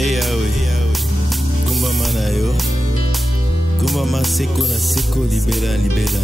Eyawe Gumba mana yo. Na seko libela libela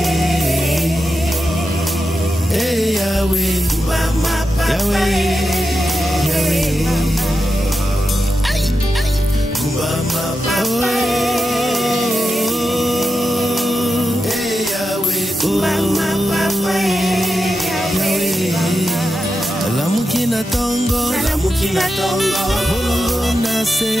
nalamuki na tongo. Bolongo na se.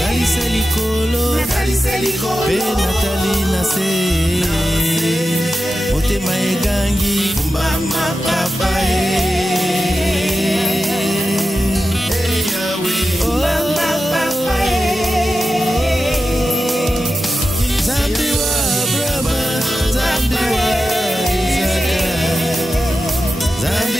Talise likolo. Mpe natali na se. Motema egangi.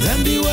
Zambi wa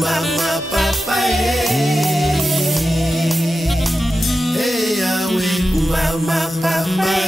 mama papa eh. Hey, Yahweh mama papa